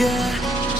Yeah,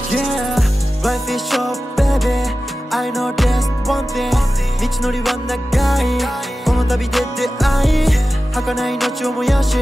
yeah. Life is short, baby. I know just one thing. 道のりは長いこの旅で出会い儚い命を燃やし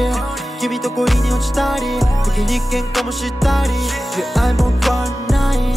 君と恋に落ちたり時に喧嘩もしたり出会いも変わらない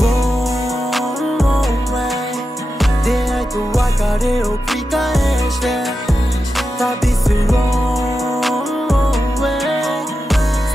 出会いと別れを繰り返して旅する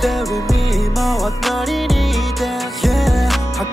Stay with me.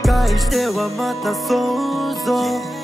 返してはまた想像。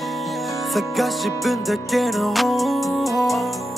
探し分だけの方法。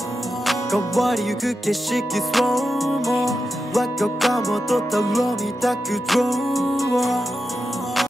変わりゆく景色スローも若かもとたろみたくドロー